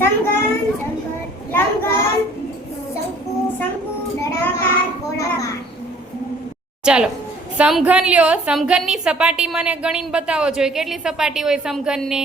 સમઘન લંગન શંકુ શંકુ નળાકાર ગોળાકાર. ચાલો સમઘન લ્યો. સમઘનની સપાટી મને ગણીને બતાવો જોઈએ કેટલી સપાટી હોય સમઘનને?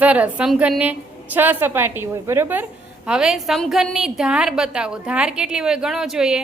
સરસ સમઘનને છ સપાટી હોય બરોબર? હવે સમઘનની ધાર બતાવો. ધાર કેટલી હોય ગણો જોઈએ.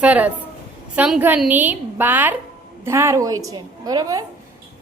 સરસ. સમઘનની બાર ધાર હોય છે. બરોબર?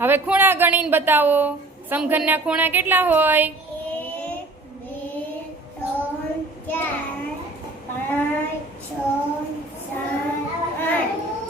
હવે ખૂણા ગણીને બતાવો. સમઘનના ખૂણા કેટલા હોય?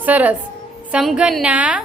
સરસ. સમઘનના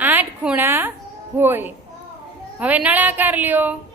આઠ ખૂણા હોય. હવે નળાકાર લ્યો.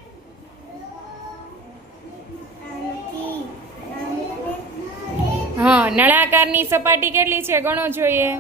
હા, નળાકારની સપાટી કેટલી છે ગણો જોઈએ?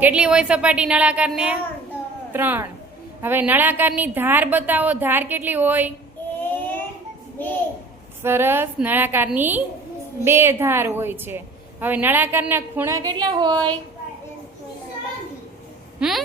કેટલી હોય સપાટી નળાકારને? ત્રણ. હવે નળાકારની ધાર બતાવો, ધાર કેટલી હોય? સરસ, નળાકારની બે ધાર હોય છે. હવે નળાકારના ખૂણા કેટલા હોય? હમ?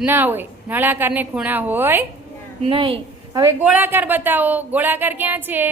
ના હોય. નળાકારને ખૂણા હોય નહીં. હવે ગોળાકાર બતાવો. ગોળાકાર ક્યાં છે?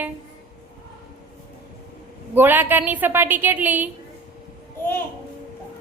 ગોળાકારની સપાટી કેટલી?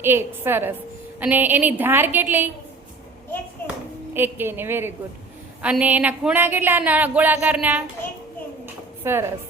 એક. સરસ. અને એની ધાર કેટલી? એક ને વેરી ગુડ અને એના ખૂણા કેટલા ગોળાકારના? સરસ.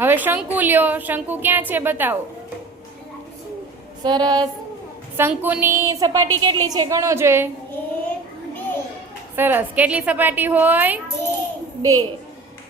હવે શંકુ લ્યો. શંકુ ક્યાં છે બતાવો. સરસ. શંકુની સપાટી કેટલી છે? ગણો જોઈએ સરસ. કેટલી સપાટી હોય? બે.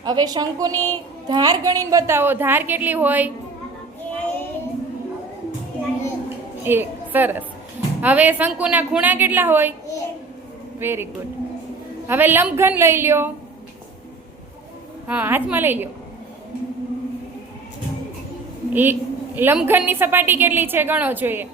હવે શંકુની ધાર ગણીને બતાવો. ધાર કેટલી હોય? એક. સરસ. હવે શંકુના ખૂણા કેટલા હોય? વેરી ગુડ હવે લંબઘન લઈ લ્યો. હા, હાથમાં લઈ લ્યો. લંબઘનની સપાટી કેટલી છે ગણો જોઈએ.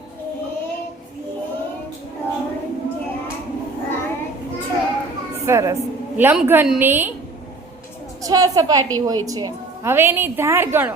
સરસ. લંબઘનની છ સપાટી હોય છે. હવે એની ધાર ગણો.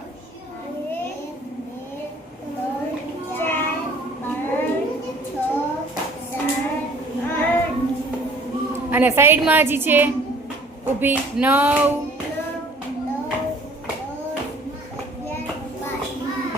અને સાઈડમાં હજી છે. ઊભી નવ.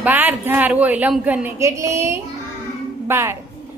બાર ધાર હોય લંબઘનની કેટલી? બાર.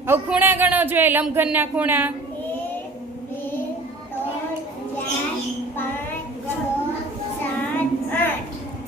હવે ખૂણા ગણો જોઈએ લંબઘનના ખૂણા.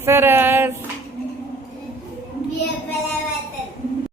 સરસ